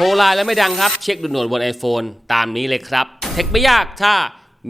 รไลน์แล้วไม่ดังครับ เช็คด่วนๆบน iPhone ตามนี้เลยครับ เทคไม่ยากถ้า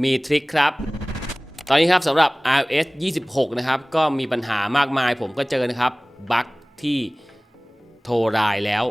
มีทริคครับ ตอนนี้ครับสำหรับ iOS 26 นะครับ ก็มีปัญหามากมายผมก็เจอนะครับบั๊กที่โทรไลน์แล้ว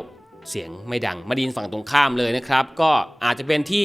เสียงไม่ดังมาดินฝั่งตรงข้ามเลยนะครับ ก็อาจจะเป็นที่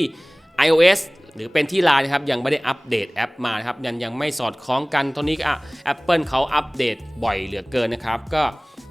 iOS หรือเป็นที่ไลน์นะครับยังไม่ได้อัปเดตแอปมานะครับยังยังไม่สอดคล้องกันตอนนี้ก็อะ Apple เขาอัปเดตบ่อยเหลือเกินนะครับ ก็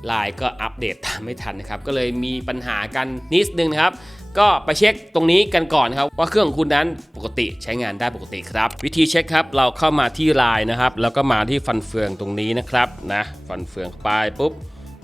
ไลน์ก็อัปเดตตามไม่ทันนะครับ ก็เลยมีปัญหากันนิดนึงนะครับ ก็ไปเช็คตรงนี้กันก่อนนครับ ว่าเครื่องของคุณนั้นปกติใช้งานได้ปกติครับ วิธีเช็คครับเราเข้ามาที่ไลน์นะครับ แล้วก็มาที่ฟันเฟืองตรงนี้นะครับนะฟันเฟืองไปปุ๊บ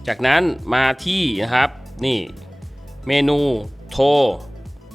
จากนั้นมาที่นะครับนี่เมนูโทร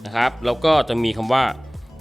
นะครับแล้วก็จะมีคำว่า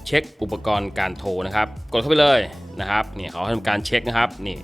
เช็คอุปกรณ์การโทรนะครับ กดเข้าไปเลยนะครับนี่เขาทำการเช็คนะครับนี่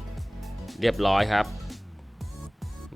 เรียบร้อยครับ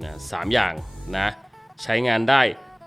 นะสามอย่างนะใช้งานได้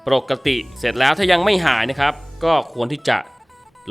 ปกติเสร็จแล้วถ้ายังไม่หายนะครับ ก็ควรที่จะ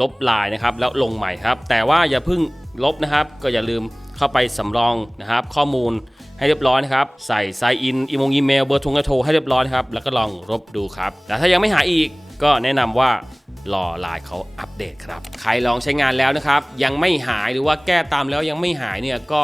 ลบลน์นะครับ แล้วลงใหม่ครับ แต่ว่าอย่าเพิ่งลบนะครับ ก็อย่าลืมเข้าไปสำรองนะครับ ข้อมูลให้เรียบร้อยนะครับ ใส่ sign in อีมงอีเมลเบอร์โทรโทรให้เรียบร้อยครับแล้วก็ลองลบดูครับแต่ถ้ายังไม่หายอีกก็แนะนำว่ารอไลน์เขาอัปเดตครับ ใครลองใช้งานแล้วนะครับ ยังไม่หายหรือว่าแก้ตามแล้วยังไม่หายเนี่ยก็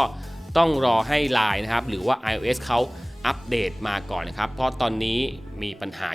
ต้องรอให้ไลน์นะครับ หรือว่า iOS เขา อัปเดตมาก่อนนะครับ เพราะตอนนี้มีปัญหา